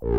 La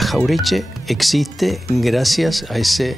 Jaureche existe gracias a, ese,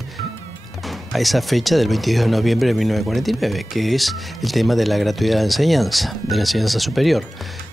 a esa fecha del 22 de noviembre de 1949, que es el tema de la gratuidad de la enseñanza, de la enseñanza superior.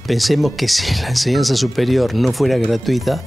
Pensemos que si la enseñanza superior no fuera gratuita,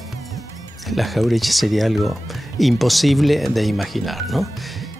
la Jaureche sería algo imposible de imaginar. ¿no?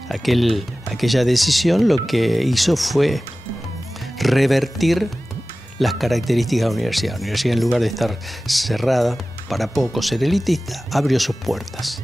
Aquel, aquella decisión lo que hizo fue revertir las características de la universidad. La universidad, en lugar de estar cerrada para poco, ser elitista, abrió sus puertas.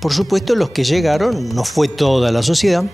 Por supuesto, los que llegaron, no fue toda la sociedad,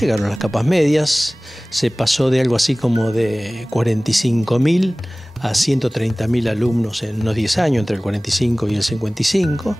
llegaron las capas medias, se pasó de algo así como de 45.000 a 130.000 alumnos en unos 10 años, entre el 45 y el 55.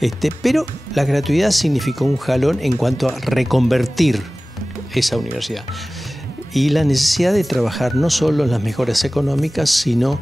Este, pero la gratuidad significó un jalón en cuanto a reconvertir esa universidad y la necesidad de trabajar no solo en las mejoras económicas, sino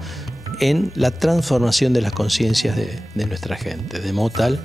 en la transformación de las conciencias de, de, nuestra gente, de modo tal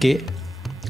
que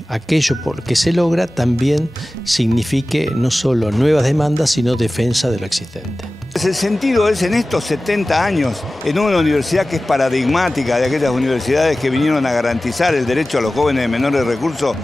aquello por que se logra también signifique no solo nuevas demandas, sino defensa de lo existente. El sentido es en estos 70 años, en una universidad que es paradigmática de aquellas universidades que vinieron a garantizar el derecho a los jóvenes de menores recursos,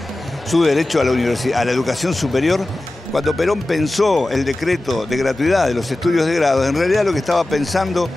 su derecho a la, a la educación superior, cuando Perón pensó el decreto de gratuidad de los estudios de grado, en realidad lo que estaba pensando,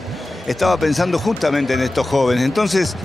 estaba pensando justamente en estos jóvenes. Entonces,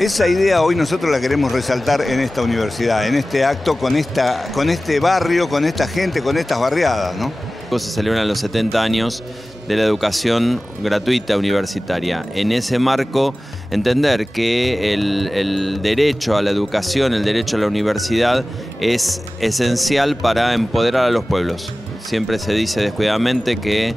esa idea hoy nosotros la queremos resaltar en esta universidad, en este acto, con, esta, con este barrio, con esta gente, con estas barriadas. ¿no? Se celebran los 70 años de la educación gratuita universitaria. En ese marco, entender que el, el, derecho a la educación, el derecho a la universidad es esencial para empoderar a los pueblos. Siempre se dice descuidadamente que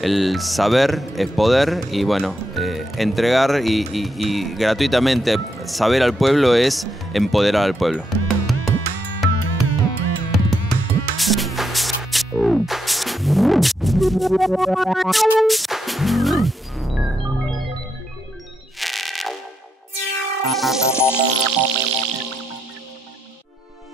el saber es poder y bueno, eh, entregar y, gratuitamente saber al pueblo es empoderar al pueblo.